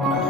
Bye.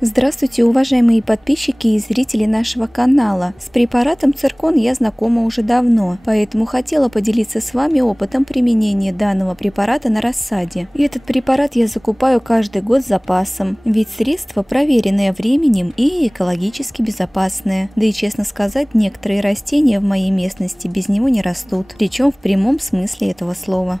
Здравствуйте, уважаемые подписчики и зрители нашего канала. С препаратом циркон я знакома уже давно, поэтому хотела поделиться с вами опытом применения данного препарата на рассаде. Этот препарат я закупаю каждый год с запасом, ведь средство проверенное временем и экологически безопасное. Да и честно сказать, некоторые растения в моей местности без него не растут, причем в прямом смысле этого слова.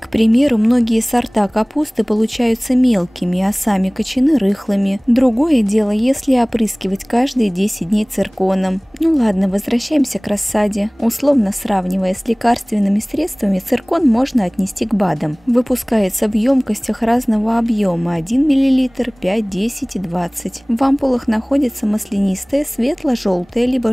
К примеру, многие сорта капусты получаются мелкими, а сами кочаны рыхлыми. Другое дело дело, если опрыскивать каждые 10 дней цирконом. Ну ладно, возвращаемся к рассаде. Условно сравнивая с лекарственными средствами, циркон можно отнести к БАДам. Выпускается в емкостях разного объема 1 мл, 5, 10 и 20. В ампулах находится маслянистая, светло-желтая либо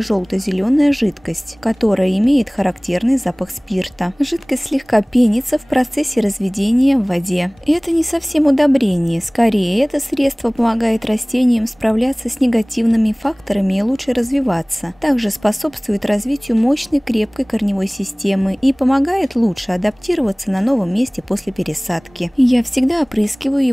желто-зеленая жидкость, которая имеет характерный запах спирта. Жидкость слегка пенится в процессе разведения в воде. Это не совсем удобрение, скорее это средство помогает растениям справляться с негативными факторами и лучше развиваться. Также способствует развитию мощной крепкой корневой системы и помогает лучше адаптироваться на новом месте после пересадки. Я всегда опрыскиваю и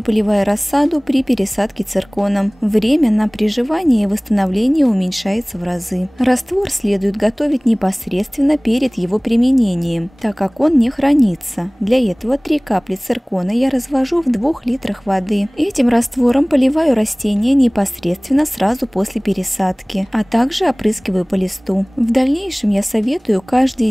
поливаю рассаду при пересадке цирконом. Время на приживание и восстановление уменьшается в разы. Раствор следует готовить непосредственно перед его применением, так как он не хранится. Для этого 3 капли циркона я развожу в 2 литрах воды. Этим раствором поливаю растения непосредственно сразу после пересадки, а также опрыскиваю по листу. В дальнейшем я советую каждые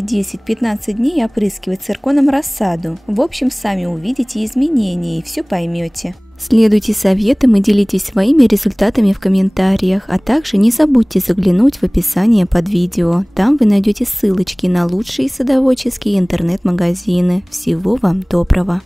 10-15 дней опрыскивать цирконом рассаду. В общем, сами увидите изменения и все поймете. Следуйте советам и делитесь своими результатами в комментариях, а также не забудьте заглянуть в описание под видео. Там вы найдете ссылочки на лучшие садоводческие интернет-магазины. Всего вам доброго!